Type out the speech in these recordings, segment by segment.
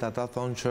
Ata thonë që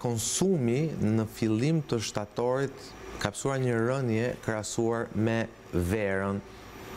konsumi në fillim të shtatorit ka pësuar një rënie krahasuar me verën.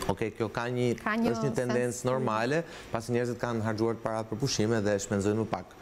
Okej, kjo ka një, është një tendencë normale, pasi njerëzit kanë harxhuar paratë për pushime dhe shpenzojnë më pak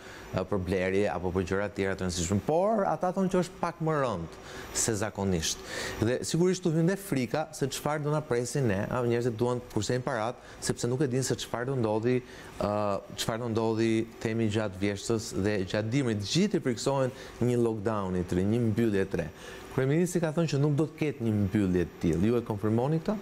për blerje apo për gjëra të tjera të rëndësishme. Por, ata thonë që është pak më rëndë se zakonisht. Dhe sigurisht tu hyn dhe frika se çfarë do na presin ne, njerëzit duan të kursejnë paratë, sepse nuk e dinë se çfarë do ndodhi, çfarë do ndodhi themi gjatë vjeshtës dhe gjatë dimrit. Të gjithë i frikësohen një lockdown-i të re, një mbyllje të re. Kryeministri ka thënë që nuk do të ketë një mbyllje të tillë. Ju e konfirmoni këtë?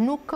Nuk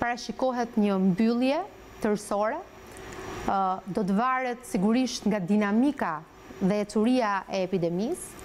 parashikohet një mbyllje tërësore. Do të varet sigurisht nga dinamika dhe ecuria e epidemisë.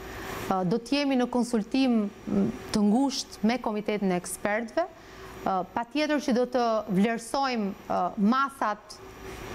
Do të jemi në konsultim të ngushtë me Komitetin e Ekspertëve. Patjetër që do të vlerësojmë masat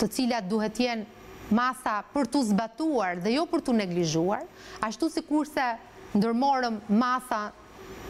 të cilat duhet të jenë masa për t'u zbatuar dhe jo për t'u neglizhuar, ashtu sikurse ndërmorëm masa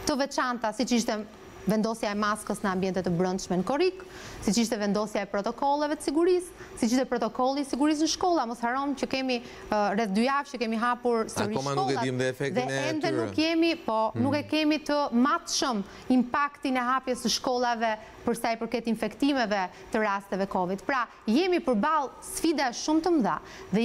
të veçanta, siç ishte vendosja e maskës në ambiente të brendshme në korrik, siç ishte vendosja e protokolleve të sigurisë, siç ishte protokolli i sigurisë në shkolla, mos harrojmë që kemi rreth dy javë që kemi hapur sërish shkollat dhe ende nuk jemi, po, nuk e kemi të matshëm impaktin e hapjes së shkollave për sa i përket infektimeve të rasteve Covid. Pra, Jemi përballë sfida shumë të mëdha dhe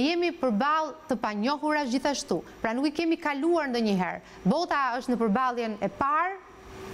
jemi përballë të panjohura gjithashtu, pra nuk i kemi kaluar ndonjëherë. Bota është në përballjen e parë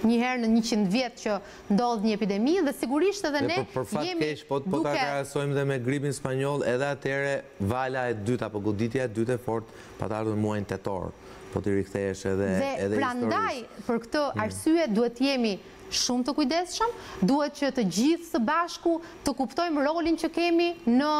njëherë në njëqind vjet që ndodh një epidemi dhe sigurisht edhe ne po ta krahasojmë dhe me gripin spanjoll edhe atëherë vala e dytë apo goditja e dytë e fortë pat ardhur në muajin tetor, po t'i rikthehesh edhe edhe historisë. Dhe prandaj për këtë arsye duhet të jemi shumë të kujdesshëm, duhet që të gjithë së bashku të kuptojmë rolin që kemi në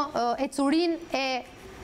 ecurinë e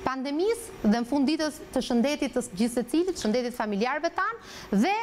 pandemisë dhe në fund ditës të shëndetit të gjithsecilit, shëndetit familjarëve tanë dhe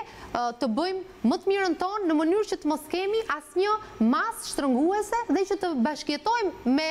të bëjmë më të mirën tonë në mënyrë që të mos kemi asnjë masë shtrënguese dhe që të bashkëjetojmë me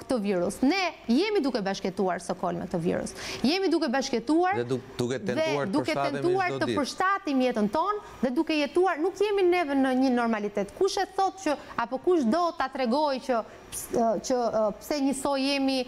këtë virus. Ne jemi duke bashkëjetuar Sokol me këtë virus. Jemi duke bashkëjetuar dhe duke tentuar të përshtatim jetën tonë dhe duke jetuar nuk jemi neve në një normalitet kush e thotë që apo kush do ta tregojë që që pse njësoj jemi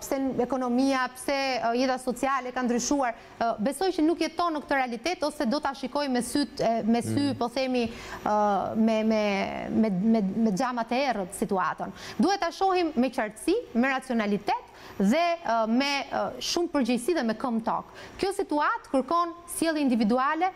pse ekonomia pse jeta sociale ka ndryshuar besoj që nuk jeton në këtë realitet ose do ta shikojë me sytë me sy mm. po themi me me me me, me xhamat e errët situatën duhet ta shohim me qartësi me racionalitet dhe me shumë përgjegjësi dhe me këmbë n'tokë kjo situatë kërkon sjellje individuale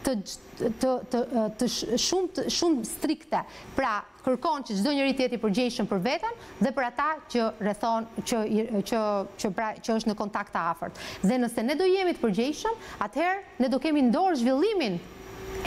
të shumë strikte, pra kërkon që çdo njeri të jetë i përgjegjshëm për veten dhe për ata që rrethon që pra që është në kontakt të afërt. Dhe nëse ne do jemi të përgjegjshëm, atëherë ne do kemi në dorë zhvillimin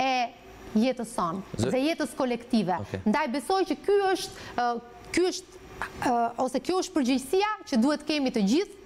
e jetës sonë dhe jetës kolektive. Ndaj besoj që ky është ky është ose kjo është përgjegjësia që duhet kemi të gjithë,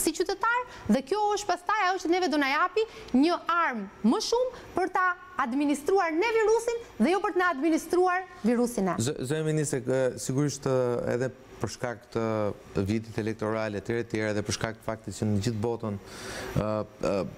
si qytetar dhe kjo është pastaj ajo që neve do na japi një armë më shumë për ta administruar ne virusin dhe jo për të na administruar virusi ne. Zonja ministre, sigurisht edhe për shkak të vitit elektoral etj etj dhe për shkak të faktit që në gjithë botën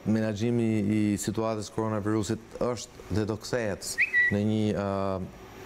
menaxhimi i situatës koronavirusit është dhe do kthehet në një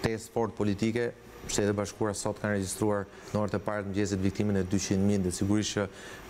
tezë fort politike, Shtetet e Bashkuara sot kanë regjistruar në orët e para të mëngjesit viktimën e dyqind mijë dhe sigurisht që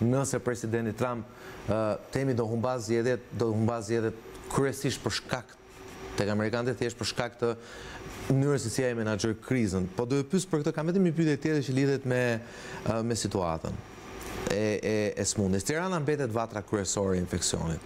nëse Presidenti Trump themi do humbasë zgjedhjet, do humbasë zgjedhjet kryesisht për shkak tek amerikanët e thjeshtë për shkak të mënyrës se si ai menaxhoi krizën. Po do ju pyes për këtë, kam vetëm një pyetje tjetër që lidhet me me situatën e e e sëmundjes. Tirana mbetet vatra kryesore e infeksionit.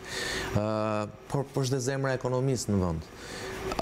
Ë por po është dhe zemra e ekonomisë në vend.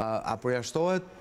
A përjashtohet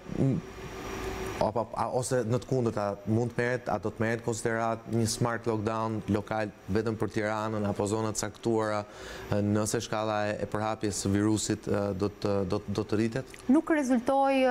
ose në të kundërt a mund të merret a do të merret në konsideratë një smart lockdown lokal vetëm për Tiranën apo zona të caktuara nëse shkalla e përhapjes së virusit do të do të do të rritet? Nuk rezultoi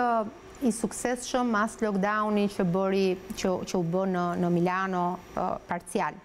i suksesshëm as lockdowni që bëri që që u bë në në Milano parcial.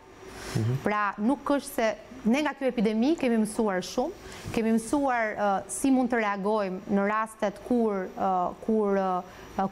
Pra nuk është se ne nga kjo epidemi kemi mësuar shumë, kemi mësuar si mund të reagojmë në rastet kur kur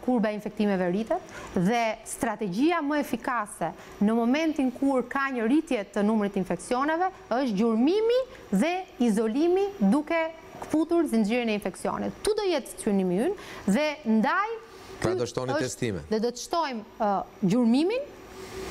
kurba e infektimeve rritet dhe strategjia më efikase në momentin kur ka një rritje të numrit të infeksioneve është gjurmimi dhe izolimi duke këputur zinxhirin e infeksionit. Ktu do jetë synimi ynë dhe ndaj Pra do shtoni testime. Dhe do të shtojmë gjurmimin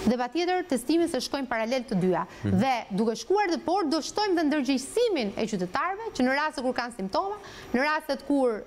Dhe patjetër testimin se shkojnë paralel të dyja. Dhe duke shkuar dhe por do shtojmë dhe ndërgjegjësimin e qytetarëve që në raste kur kanë simptoma, në rastet kur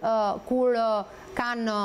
kur kanë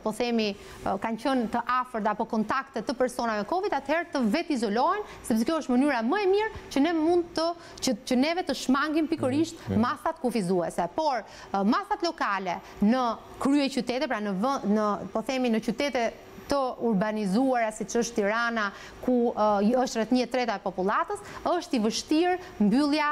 po themi kanë qenë të afërt apo kontakte të persona me covid atëherë të vetizolohen sepse kjo është mënyra më e mirë që ne mund të që që neve të shmangim pikërisht masat kufizuese. Por masat lokale në kryeqytete, pra në vend në po themi në qytete të urbanizuara siç është Tirana ku është rreth një e treta e popullatës, është i vështirë mbyllja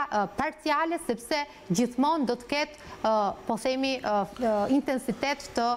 parciale sepse gjithmonë do të ketë po themi intensitet të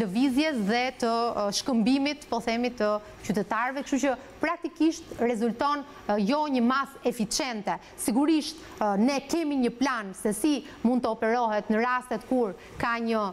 lëvizjes dhe të shkëmbimit po themi të qytetarëve, kështu që praktikisht rezulton jo një masë eficiente. Sigurisht ne kemi një plan se si mund të operohet në rastet kur ka një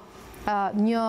një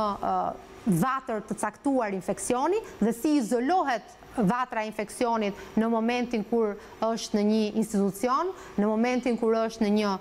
vatër të caktuar infeksioni dhe si izolohet vatra e infeksionit në momentin kur është në një institucion, në momentin kur është në një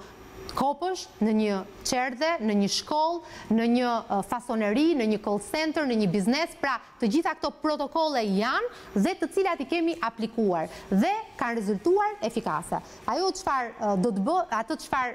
kopësht, në një çerdhe, në një shkollë, në një fasoneri, në një call center, në një biznes, pra Të gjitha këto protokolle janë dhe të cilat i kemi aplikuar dhe kanë rezultuar efikase. Ajo çfarë do të bëjë, atë çfarë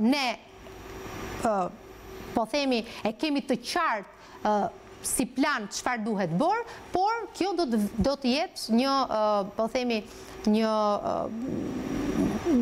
ne po themi e kemi të qartë si plan çfarë duhet bërë, por kjo do të do të jetë një po themi një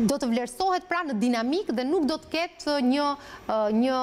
do të vlerësohet pra në dinamikë dhe nuk do të ketë një një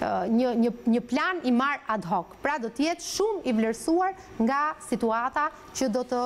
një një një plan i marrë ad hoc. Pra do të jetë shumë i vlerësuar nga situata që do të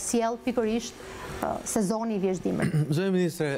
sjellë pikërisht sezoni i vjeshtë-dimër. Zonjë ministre,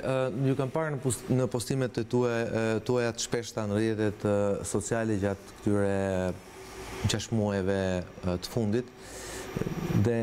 ju kam parë në në postimet e tuaja të shpeshta në rrjetet sociale gjatë këtyre gjashtë muajve të fundit dhe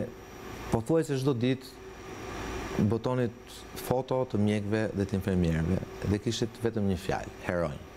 pothuajse çdo ditë botonit foto të mjekëve dhe të infermierëve dhe kishit vetëm një fjalë, heronj.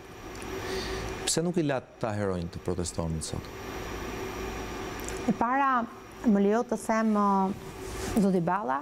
Pse nuk i latë heronjtë të protestonin sot? E para, më lejo të them zoti Balla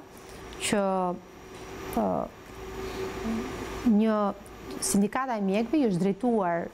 që një sindikata e mjekëve i është drejtuar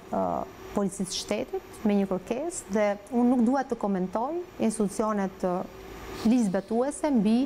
Policisë së Shtetit me një kërkesë dhe unë nuk dua të komentoj institucionet ligjzbatuese mbi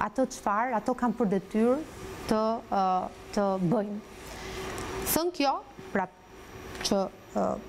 atë çfarë ato kanë për detyrë të të bëjnë. Thënë kjo, pra që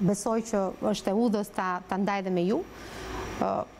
besoj që është e udhës ta, ta ndaj dhe me ju,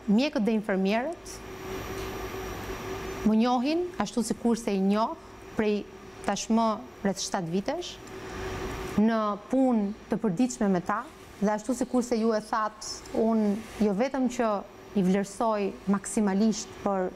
mjekët dhe infermierët më njohin, ashtu sikurse i njoh prej tashmë rreth 7 vitesh, në punë të përditshme me ta, dhe ashtu sikurse ju e thatë, unë jo vetëm që i vlerësoj maksimalisht për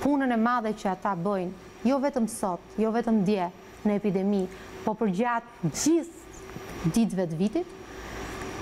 punën e madhe që ata bëjnë, jo vetëm sot, jo vetëm dje në epidemi, po përgjatë gjithë ditëve të vitit,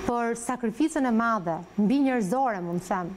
për sakrificën e madhe, mbinjerëzore mund të them,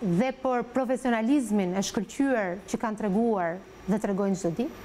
dhe për profesionalizmin e shkëlqyer që kanë treguar dhe tregojnë çdo ditë,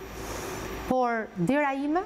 por dera ime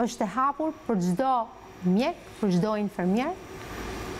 është e hapur për çdo mjek, për çdo infermier,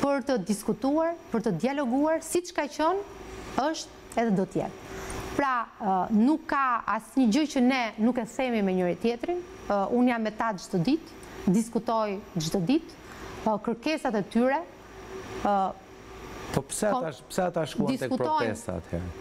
për të diskutuar, për të dialoguar, siç ka qenë, është Edhe do të jetë. Pra, nuk ka asnjë gjë që ne nuk e themi me njëri-tjetrin. Unë jam me ta çdo ditë, diskutoj çdo ditë kërkesat e tyre. Po pse ata, pse ata shkuan tek protesta atëherë?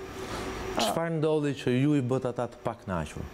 Çfarë ndodhi që ju i bëtë ata të pakënaqur?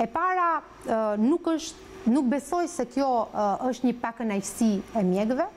E para, nuk është, nuk besoj se kjo është një pakënaqësi e mjekëve.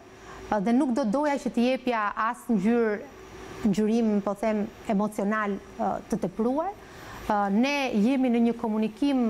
Dhe nuk do doja që të jepja as ngjyrë, ngjyrim po them emocional të tepruar. Ne jemi në një komunikim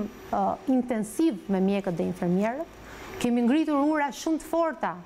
intensiv me mjekët dhe infermierët. Kemi ngritur ura shumë të forta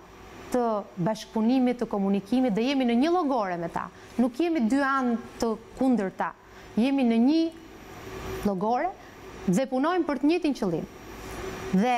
të bashkëpunimit, të komunikimit dhe jemi në një llogore me ta. Nuk jemi dy anë të kundërta, jemi në një llogore dhe punojmë për të njëjtin qëllim. Dhe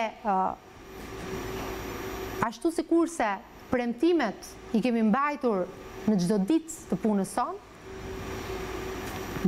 Ashtu sikurse premtimet i kemi mbajtur në çdo ditë të punës sonë,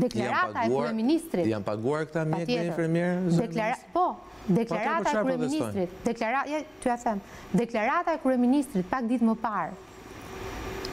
deklarata e kryeministrit, janë paguar këta mjekë e infermierë? Deklarata, po, deklarata e kryeministrit, deklarata, t'jua them, deklarata e kryeministrit pak ditë më parë,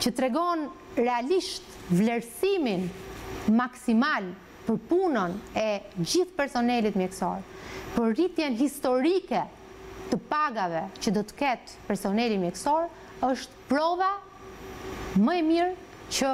që tregon realisht vlerësimin maksimal për punën e gjithë personelit mjekësor, për rritjen historike të pagave që do të ketë personeli mjekësor, është prova më e mirë që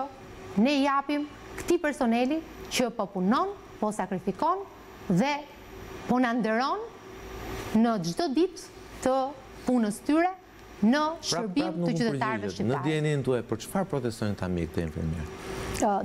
ne i japim këtij personeli që po punon, po sakrifikon dhe po na nderon në çdo ditë të punës tyre. në shërbim të qytetarëve shqiptarë. Në dijenin tuaj për çfarë protestojnë këta mjekë dhe infermierë?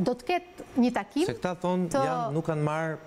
Do të ketë një takim të Se këta thonë janë nuk kanë marrë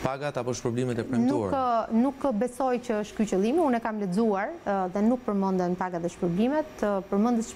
pagat apo shpërblimet e premtuara. Nuk besoj që është ky qëllimi, unë e kam lexuar dhe nuk përmenden pagat dhe shpërblimet, përmendet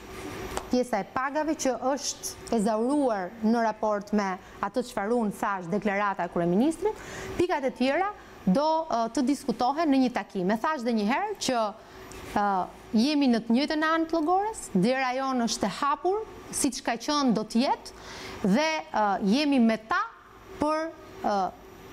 pjesa e pagave që është ezauruar në raport me atë çfarë unë thashë deklarata e kryeministrit, pikat e tjera do të diskutohen në një takim. E thashë dhe një herë që Jemi në të njëjtën anë të llogores, dera jonë është e hapur, siç ka qenë do të jetë dhe jemi me ta për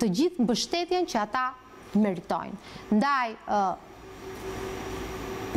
të gjithë mbështetjen që ata meritojnë. Ndaj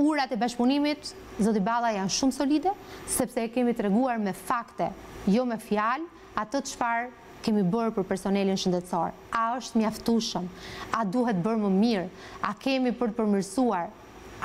urat e bashkëpunimit, zoti Balla, janë shumë solide, sepse e kemi treguar me fakte, jo me fjalë, atë çfarë kemi bërë për personelin shëndetësor? A është mjaftueshëm? A duhet bërë më mirë? A kemi për të përmirësuar?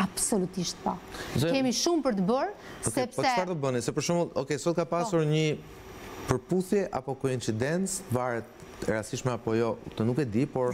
Absolutisht po. Kemi shumë për të bërë, sepse... Po çfarë do bëni? Se për shembull, ok, sot ka pasur po. një përputhje apo koincidencë, varet rastishme apo jo, këtë nuk e di, por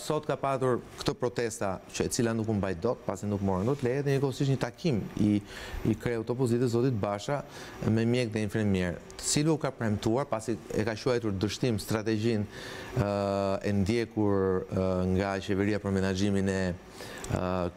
sot ka patur këto protesta që e cila nuk u mbajt dot, pasi nuk morën dot lejet, njëkohësisht një takim i kreut të opozitës, zotit Basha, me mjekë dhe infermierë. të cilëve u ka premtuar pasi e ka quajtur dështim strategjinë e ndjekur nga qeveria për menaxhimin e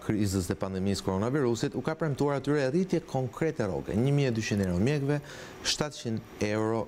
krizës dhe pandemisë koronavirusit, u ka premtuar atyre rritje konkrete rroge, një mijë e dyqind euro mjekëve, shtatëqind euro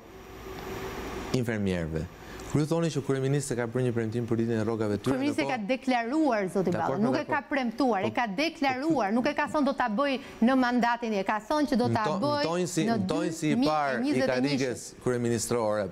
infermierëve. Kur ju thoni që kryeministri ka bërë një premtim për rritjen e rrogave tyre, ndërkohë Kryeministri e ka deklaruar zoti Balla, nuk e ka premtuar, e ka deklaruar, nuk e ka thënë do ta bëj në mandatin e ka thënë që do ta bëjë në dy mijë e njëzet e një. kryeministrore.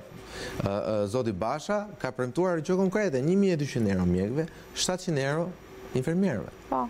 Zoti Basha ka premtuar gjë konkrete, një mijë e dyqind euro mjekëve, shtatëqind euro infermierëve. Po.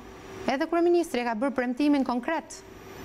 Edhe kryeministri e ka bërë premtimin konkret.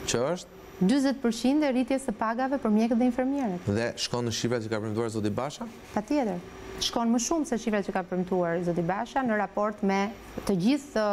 Që është? Dyzet për qind e rritjes së pagave për mjekët dhe infermierët. Dhe shkon në shifrat që ka premtuar zoti Basha? Patjetër. Shkon më shumë se shifrat që ka premtuar zoti Basha në raport me të gjithë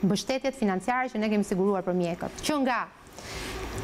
mbështetjet financiare që ne kemi siguruar për mjekët, që nga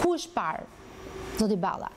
ku është parë zoti Balla?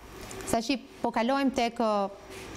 Tashi po kalojmë tek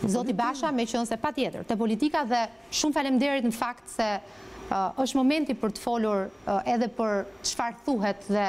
zoti Basha, meqënëse patjetër, te politika dhe shumë faleminderit në fakt se është momenti për të folur edhe për çfarë thuhet dhe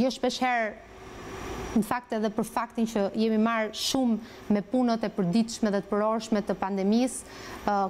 jo shpeshherë Në fakt edhe për faktin që jemi marrë shumë me punët e përditshme dhe të përorshme të pandemisë,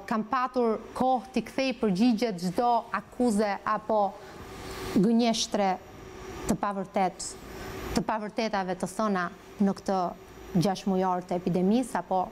kam patur kohë t'i kthej përgjigje çdo akuze apo gënjeshtre të pavërtetë, të pavërtetave të thëna në këtë gjashtëmujor të epidemisë apo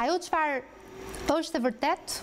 ajo çfarë Është e vërtetë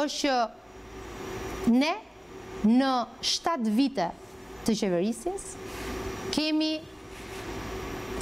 është që ne në shtatë vite të qeverisjes kemi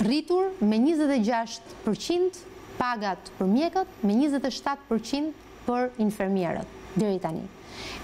rritur me njëzet e gjashtë për qind pagat për mjekët, me njëzet e shtatë për qind për infermierët deri tani.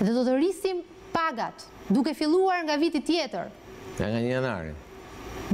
Dhe do të rrisim Pagat, duke filluar nga viti tjetër. Nga nga një janari.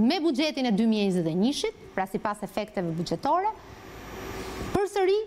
Me buxhetin e dy mijë e njëzet e njëshit, pra sipas efekteve buxhetore, përsëri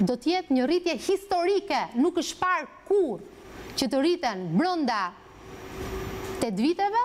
do të jetë një rritje historike, nuk është parë kurrë që të rriten brenda tetë viteve,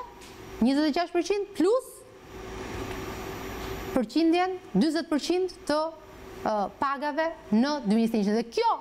njëzet e gjashtë për qind plus përqindjen dyzet për qind të pagave në dy mijë e njëzet e një. Dhe kjo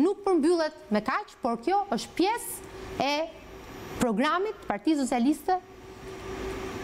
nuk përmbyllet me kaq, Por kjo është pjesë e programit të Partisë Socialiste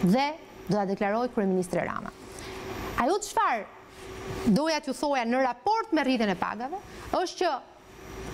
dhe do ta deklarojë kryeministri Rama. Ajo çfarë doja t'ju thoja në raport me rritjen e pagave është që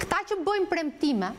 këta që bëjnë premtime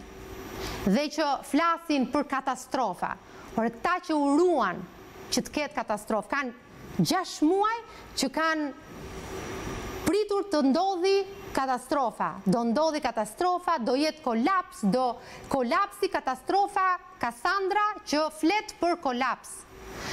dhe që flasin për katastrofa, ore këta që uruan që të ketë katastrofë, Gjashtë muaj që kanë pritur të ndodhi katastrofa, do ndodhi katastrofa, do jetë kolaps, do kolapsi, katastrofa Kasandra që flet për kolaps.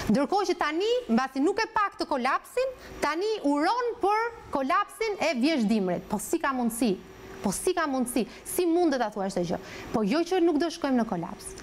Ndërkohë që tani, mbasi nuk e pa këtë kolapsin, tani uron për kolapsin e vjeshtë-dimrit. Po si ka mundësi? Po si ka mundësi? Si mundet ta thuash këtë gjë? Po jo që nuk do shkojmë në kolaps.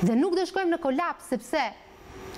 Dhe nuk do shkojmë në kolaps sepse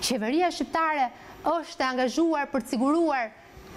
Qeveria shqiptare është e angazhuar për të siguruar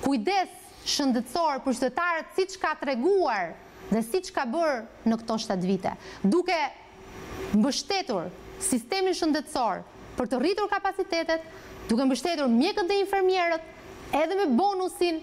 kujdes shëndetësor për qytetarët siç ka treguar dhe siç ka bërë në këto shtatë vite, duke mbështetur sistemin shëndetësor për të rritur kapacitetet, duke mbështetur mjekët dhe infermierët edhe me bonusin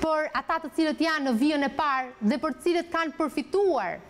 për ata të cilët janë në vijën e parë dhe për të cilët kanë përfituar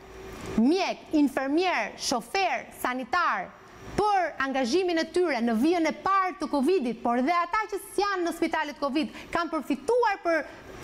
mjekë, infermierë, shoferë, sanitarë. për angazhimin e tyre në vijën e parë të Covid-it, por dhe ata që s'janë në spitalet Covid kanë përfituar për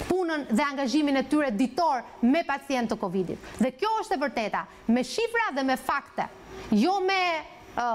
punën dhe angazhimin e tyre ditor me pacientë të Covid-it. Dhe kjo është e vërteta, me shifra dhe me fakte, jo me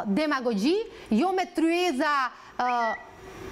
demagogji, jo me tryeza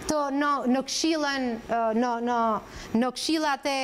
të në në këshillen në në në këshillat e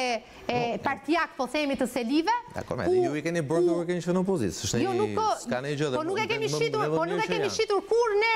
e partiak po themi të selive dakord ne, ju i keni bërë kur keni qenë në opozitë s'është jo, nuk po s'ka një gjë po nuk e kemi shitur po nuk e kemi shitur kurrë ne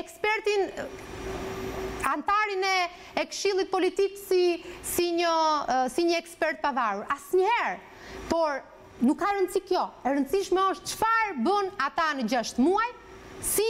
ekspertin anëtarin e e këshillit politik si si një si një ekspert pavarur asnjëherë por nuk ka rëndësi kjo e rëndësishme është çfarë bënë ata në gjashtë muaj si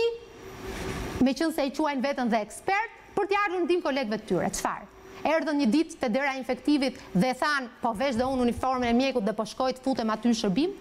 meqenëse e quajnë veten dhe ekspert Për t'i ardhur në ndihmë kolegëve të tyre, çfarë? Erdhën një ditë te dera e infektivit dhe thanë, po vesh dhe unë uniformën e mjekut dhe po shkoj të futem aty në shërbim?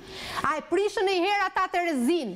A e prishën ndonjëherë ata terezinë?